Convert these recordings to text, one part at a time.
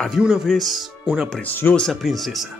Había una vez una preciosa princesa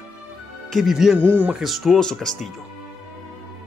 que vivía en un majestuoso castillo,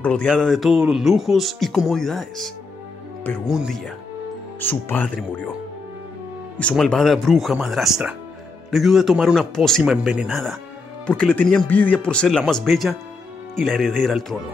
rodeada de todos los lujos y comodidades. Pero un día, su padre murió y su malvada bruja madrastra le dio de tomar una pócima envenenada porque le tenía envidia por ser la más bella y la heredera al trono.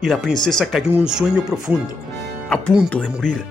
Y la princesa cayó en un sueño profundo, a punto de morir.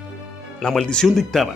La maldición dictaba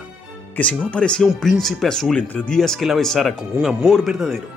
que si no aparecía un príncipe azul entre días que la besara con un amor verdadero,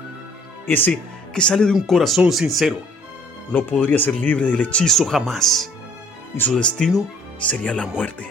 ese que sale de un corazón sincero, no podría ser libre del hechizo jamás, y su destino sería la muerte.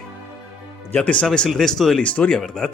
Ya te sabes el resto de la historia, ¿verdad?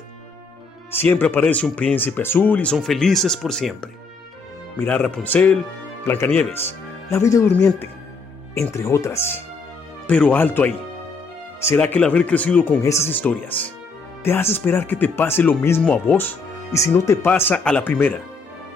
Siempre aparece un príncipe azul y son felices por siempre. Mira Rapunzel, Blancanieves, la Bella Durmiente, entre otras. Pero alto ahí. ¿Será que el haber crecido con esas historias te hace esperar que te pase lo mismo a vos y si no te pasa a la primera,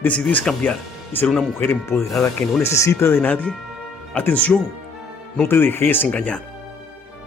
decidís cambiar y ser una mujer empoderada que no necesita de nadie? Atención, no te dejes engañar.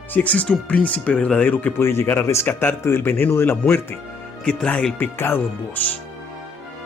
Si existe un príncipe verdadero que puede llegar a rescatarte del veneno de la muerte que trae el pecado en vos.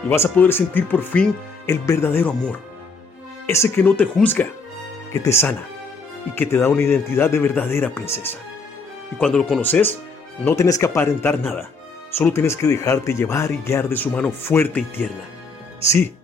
Y vas a poder sentir por fin el verdadero amor. Ese que no te juzga, que te sana y que te da una identidad de verdadera princesa. Y cuando lo conoces, no tienes que aparentar nada, solo tienes que dejarte llevar y guiar de su mano fuerte y tierna. Sí,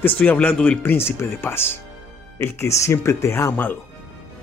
te estoy hablando del príncipe de paz, el que siempre te ha amado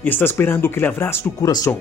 y está esperando que le abras tu corazón.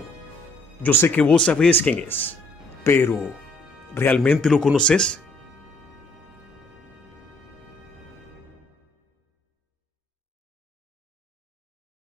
Yo sé que vos sabés quién es, pero ¿realmente lo conoces?